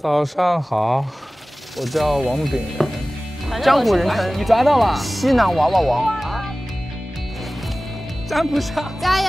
早上好，我叫王炳仁，江湖人称你抓到了，西南娃娃王，沾不上，加油！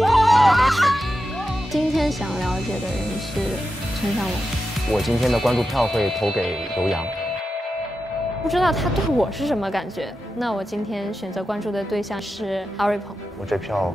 哇今天想了解的人是陈向龙。我今天的关注票会投给刘洋。不知道他对我是什么感觉？那我今天选择关注的对象是阿瑞鹏。我这票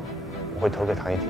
我会投给唐艺婷。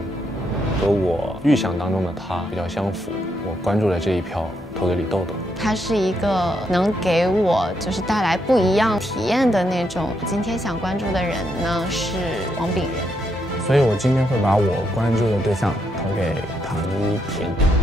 和我预想当中的他比较相符，我关注了这一票，投给李豆豆。他是一个能给我就是带来不一样体验的那种。今天想关注的人呢是王炳仁，所以我今天会把我关注的对象投给唐一婷。